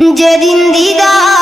যেদিন দিদা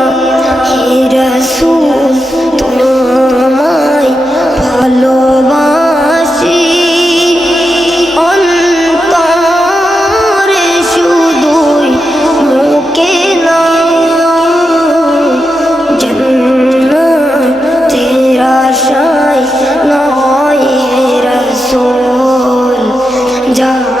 জাহান্নাম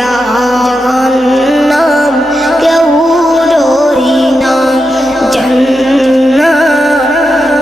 জাহান্নাম, কেউ ডরি না। জান্না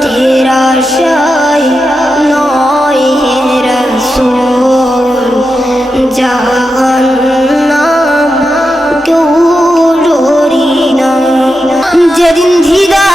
তেরা শাই নয় রসুল। জাহান্নাম, কেউ ডরি না। যেদিন ধীরা